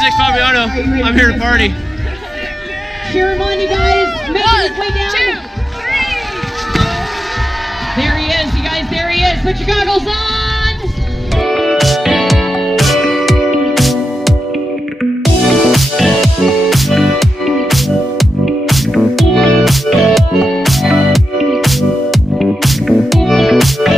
6 Fabiano. I'm here to party. Cheer him on, you guys. Making his way down. Two, three. There he is, you guys. There he is. Put your goggles on.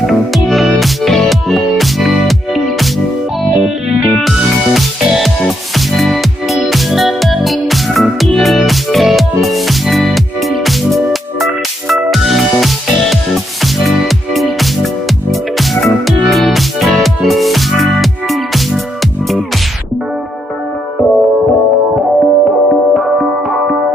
Thank you. Thank you.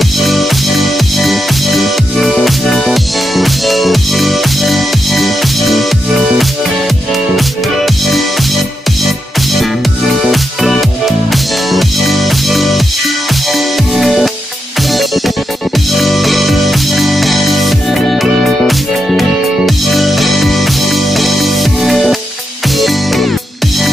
Thank